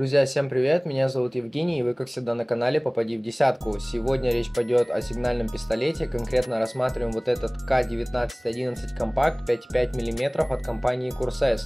Друзья, всем привет, меня зовут Евгений, и вы, как всегда, на канале Попади в десятку. Сегодня речь пойдет о сигнальном пистолете, конкретно рассматриваем вот этот К1911 компакт 5,5 мм от компании Curses.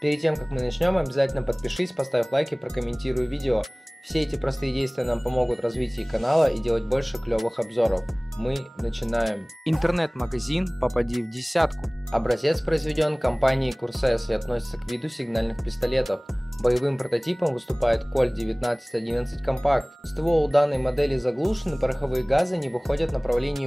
Перед тем, как мы начнем, обязательно подпишись, поставь лайк и прокомментируй видео. Все эти простые действия нам помогут развитии канала и делать больше клевых обзоров. Мы начинаем. Интернет-магазин «Попади в десятку». Образец произведен компанией Curses и относится к виду сигнальных пистолетов. Боевым прототипом выступает Colt 1911 Compact. Ствол данной модели заглушен и пороховые газы не выходят в направлении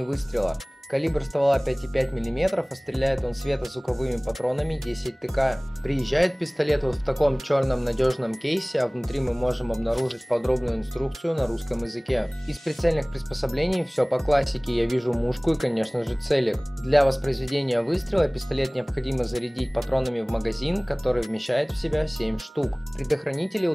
выстрела. Калибр ствола 5,5 мм, а стреляет он светозвуковыми патронами 10 ТК. Приезжает пистолет вот в таком черном надежном кейсе, а внутри мы можем обнаружить подробную инструкцию на русском языке. Из прицельных приспособлений все по классике, я вижу мушку и конечно же целик. Для воспроизведения выстрела пистолет необходимо зарядить патронами в магазин, который вмещает в себя 7 штук. Предохранители у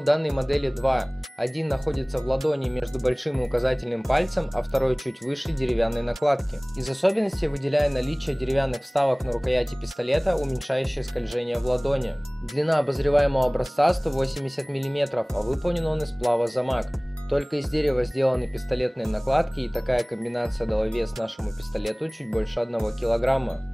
данной модели два. Один находится в ладони между большим и указательным пальцем, а второй чуть выше деревянной накладки. Из особенностей выделяю наличие деревянных вставок на рукояти пистолета, уменьшающие скольжение в ладони. Длина обозреваемого образца 180 мм, а выполнен он из сплава замак. Только из дерева сделаны пистолетные накладки и такая комбинация дала вес нашему пистолету чуть больше 1 килограмма.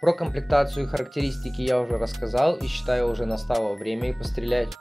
Про комплектацию и характеристики я уже рассказал и считаю уже настало время и пострелять.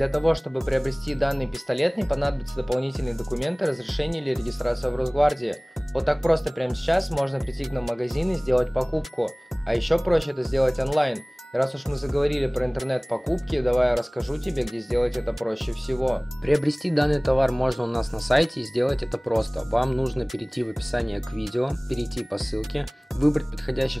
Для того, чтобы приобрести данный пистолет, не понадобятся дополнительные документы, разрешение или регистрация в Росгвардии. Вот так просто прямо сейчас можно прийти к нам в магазин и сделать покупку. А еще проще это сделать онлайн. Раз уж мы заговорили про интернет-покупки, давай я расскажу тебе, где сделать это проще всего. Приобрести данный товар можно у нас на сайте и сделать это просто. Вам нужно перейти в описание к видео, перейти по ссылке, выбрать подходящий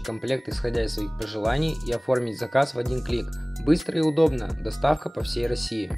комплект исходя из своих пожеланий и оформить заказ в один клик. Быстро и удобно, доставка по всей России.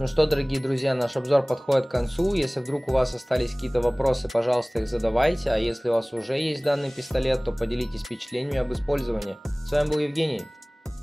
Ну что, дорогие друзья, наш обзор подходит к концу. Если вдруг у вас остались какие-то вопросы, пожалуйста, их задавайте. А если у вас уже есть данный пистолет, то поделитесь впечатлениями об использовании. С вами был Евгений.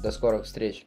До скорых встреч.